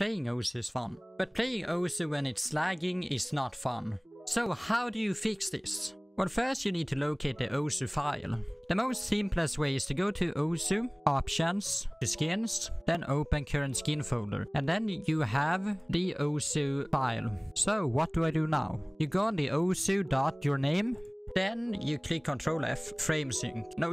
playing OSU is fun. But playing OSU when it's lagging is not fun. So how do you fix this? Well, first you need to locate the OSU file. The most simplest way is to go to OSU, Options, to Skins, then open current skin folder. And then you have the OSU file. So what do I do now? You go on the OSU.yourname, then you click Ctrl F, frame sync, no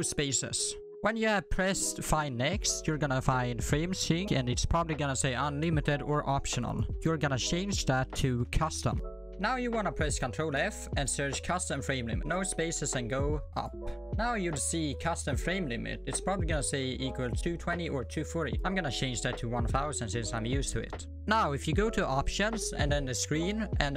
spaces. When you pressed find next, you're gonna find frame sync and it's probably gonna say unlimited or optional. You're gonna change that to custom. Now you wanna press Ctrl F and search custom frame limit, no spaces and go up. Now you'll see custom frame limit. It's probably gonna say equal 220 or 240. I'm gonna change that to 1000 since I'm used to it. Now if you go to options and then the screen and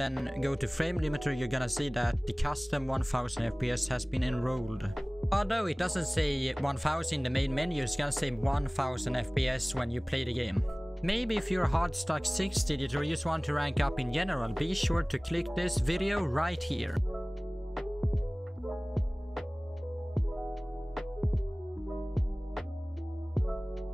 then go to frame limiter, you're gonna see that the custom 1000 FPS has been enrolled. Although it doesn't say 1000 in the main menu, it's gonna say 1000 FPS when you play the game. Maybe if you're hard stuck 6 digit or just want to rank up in general, be sure to click this video right here.